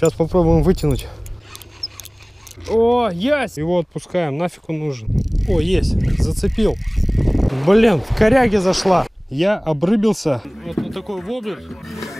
Сейчас попробуем вытянуть. О, есть! Его отпускаем, нафиг он нужен. О, есть, зацепил. Блин, в коряге зашла. Я обрыбился. Вот, вот такой воблер.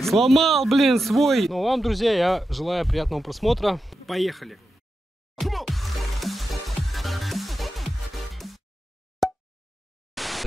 Сломал, блин, свой. Ну, вам, друзья, я желаю приятного просмотра. Поехали.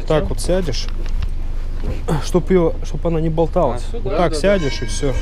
Так вот сядешь, чтоб ее, чтоб она не болталась. А, вот да, так да, сядешь и все.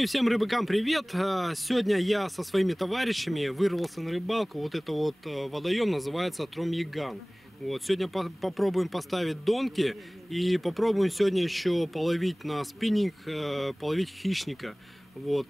И всем рыбакам привет! А, Сегодня я со своими товарищами вырвался на рыбалку. Вот это вот э, водоем называется Тромьеган. Вот, сегодня по- попробуем поставить донки и попробуем сегодня еще половить на спиннинг, э, половить хищника. Вот,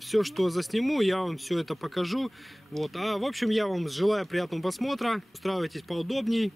все, что засниму, я вам все это покажу. Вот, а в общем, я вам желаю приятного просмотра. Устраивайтесь поудобней.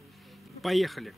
Поехали!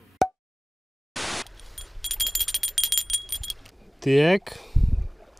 Так,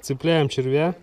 цепляем червя.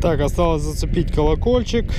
Так, осталось зацепить колокольчик.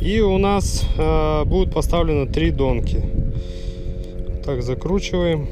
И у нас э, будут поставлены три донки. Так, закручиваем.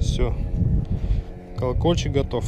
Все. Колокольчик готов.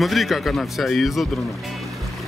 Смотри, как она вся изодрана.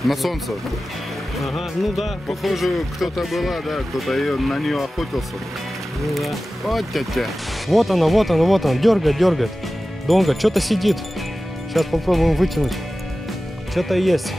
На солнце. Ага, ну да. Похоже, кто-то была, да, кто-то ее, на нее охотился. Ну да. Вот тетя. Вот она, вот она, вот она. Дергает, дергает. Донга, что-то сидит. Сейчас попробуем вытянуть. Что-то есть.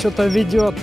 Что-то ведет.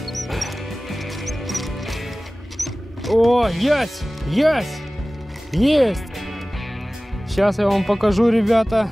О, есть, есть, есть. Сейчас я вам покажу, ребята.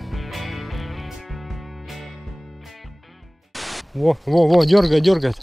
Во, во, во, дергает, дергает.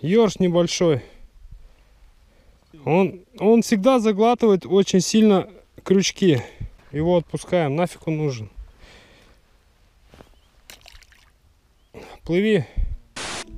Ёрш небольшой. Он, он всегда заглатывает очень сильно крючки. Его отпускаем, нафиг он нужен. Плыви.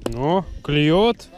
Ну, клюет.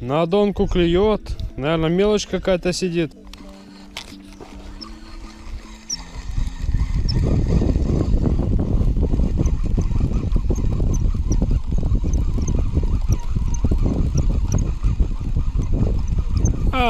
На донку клюет. Наверное, мелочь какая-то сидит.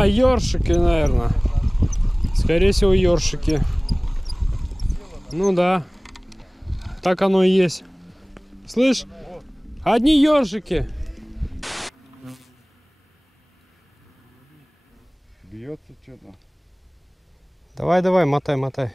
Ёршики, наверное. Скорее всего, ёршики. Ну да. Так оно и есть. Слышь? Одни ёршики. Бьется что-то. Давай, давай, мотай, мотай.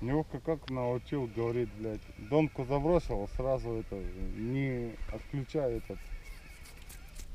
Левка как научил, говорит, блядь, донку забросил, сразу это, не отключай этот.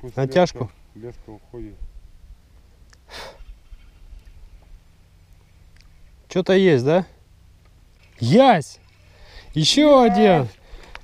Пусть Натяжку? Леска, леска уходит. Что-то есть, да? Ясь! Еще один!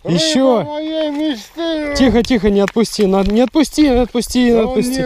Рыба Еще! моей мечты! Тихо, тихо, не отпусти, не отпусти, не отпусти, не Да он отпусти.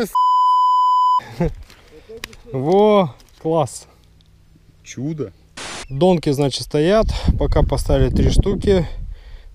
не Во, класс. Чудо. Донки, значит, стоят. Пока поставили три штуки.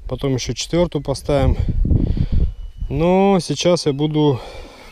Потом еще четвертую поставим. Но сейчас я буду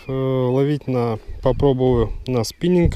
Э, ловить на... Попробую на спиннинг.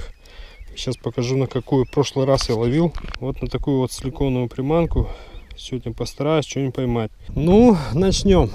Сейчас покажу, на какую. Прошлый раз я ловил. Вот на такую вот силиконовую приманку. Сегодня постараюсь что-нибудь поймать. Ну, начнем.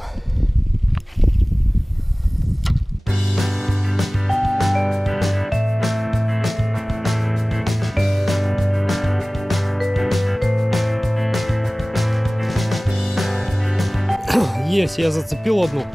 Есть, я зацепил одну.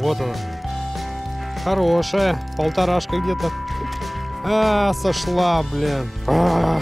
Вот она. Хорошая, полторашка где-то. А, сошла, блин. А.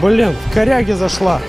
Блин, в коряге зашла.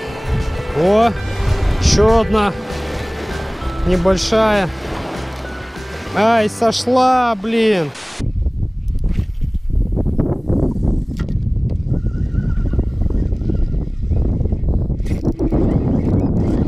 О, еще одна небольшая. Ай, сошла, блин.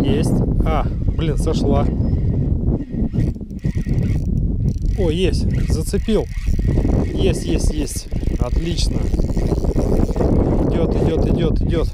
Есть. А, блин, сошла. О, есть. Зацепил. Есть, есть, есть. Отлично. Идет, идет, идет, идет.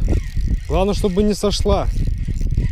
Главное, чтобы не сошла.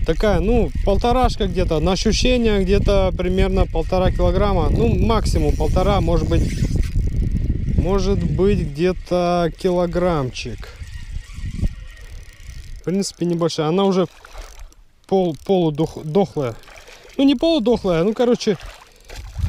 Такая, ну, полторашка где-то. На ощущение где-то примерно полтора килограмма. Ну, максимум полтора, может быть, может быть где-то килограммчик. В принципе, небольшая. Она уже пол, полудохлая. Ну, не полудохлая, ну, короче,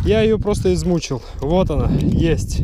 я ее просто измучил. Вот она, есть.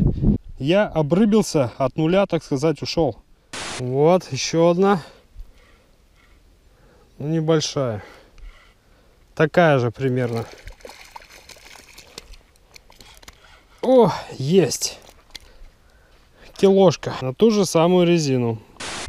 Я обрыбился от нуля, так сказать, ушел. Вот, еще одна. Ну, небольшая. Такая же примерно. О, есть. Киложка. На ту же самую резину.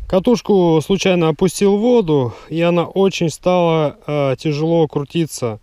Катушку случайно опустил в воду, и она очень стала э, тяжело крутиться.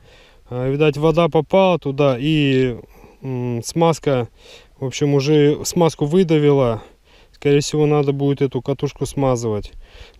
Э, видать, вода попала туда, и э, смазка, в общем, уже смазку выдавила. Скорее всего, надо будет эту катушку смазывать.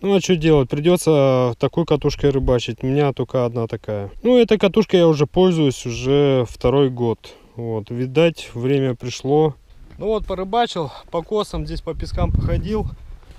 Ну, а что делать? Придется такой катушкой рыбачить. У меня только одна такая. Ну, этой катушкой я уже пользуюсь уже второй год. Вот, видать, время пришло. Ну вот, порыбачил, по косам здесь по пескам походил.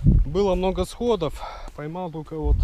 Было много сходов. Поймал только вот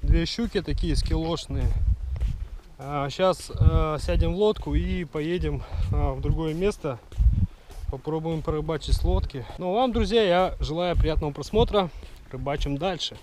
две щуки такие скилошные. А сейчас э, сядем в лодку и поедем э, в другое место. Попробуем порыбачить с лодки. Ну, вам, друзья, я желаю приятного просмотра. Рыбачим дальше.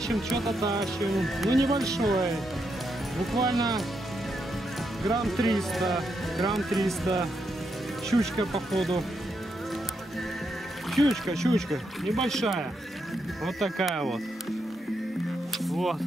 Тащим, что-то тащим. Ну, небольшой. Буквально грамм 300. Грамм 300. Щучка, походу. Щучка, щучка. Небольшая. Вот такая вот. Вот.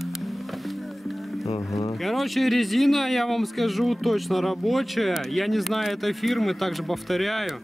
Ага. Короче, резина, я вам скажу, точно рабочая. Я не знаю этой фирмы, также повторяю.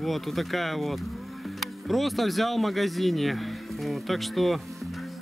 Вот, вот такая вот. Просто взял в магазине. Вот, так что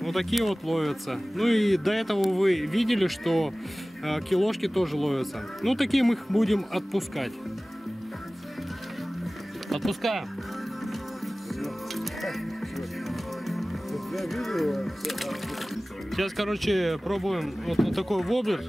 вот такие вот ловятся. Ну и до этого вы видели, что э, киложки тоже ловятся. Ну, таким их будем отпускать. Отпускаем. Сейчас, короче, пробуем вот, вот такой воблер.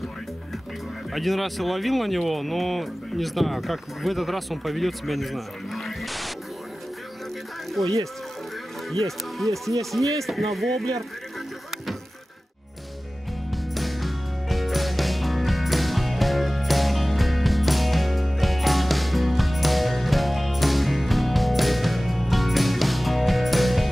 Один раз я ловил на него, но не знаю, как в этот раз он поведет себя, не знаю. О, есть. Есть, есть, есть, есть на воблер.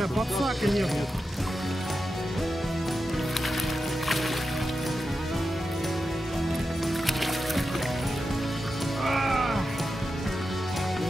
Бля, подсака нет. А!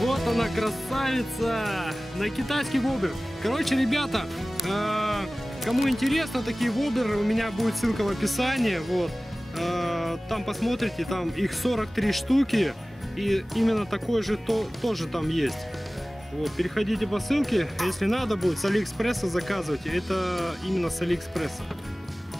Вот она, красавица! На китайский воблер. Короче, ребята, э, кому интересно такие воблеры, у меня будет ссылка в описании. Вот. Э, Там посмотрите, там их 43 штуки. И именно такой же то, тоже там есть. Вот, переходите по ссылке, если надо будет, с Алиэкспресса заказывайте. Это именно с Алиэкспресса.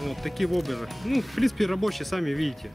Вот такие воблеры. Ну, в принципе, рабочие, сами видите.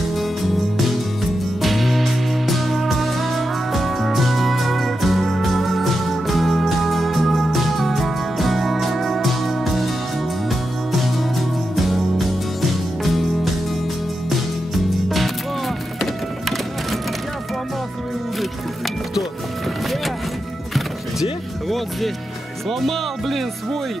Сломал, блин, свой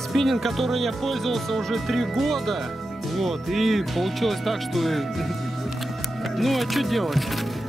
спиннинг, который я пользовался уже три года. Вот, и получилось так, что... Ну, а что делать?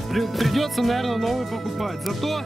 При- Придется, наверное, новый покупать. Зато,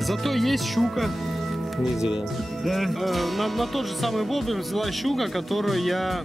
зато есть щука. Не зря. Да. на, на тот же самый воблер взяла щука, которую я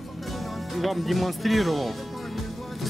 вам демонстрировал.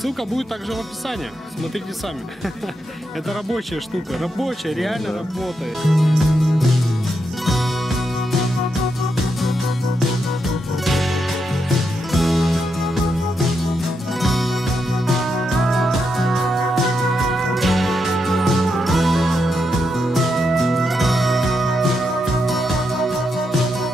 Ссылка будет также в описании. Смотрите сами. Это рабочая штука. Рабочая, реально Да. работает.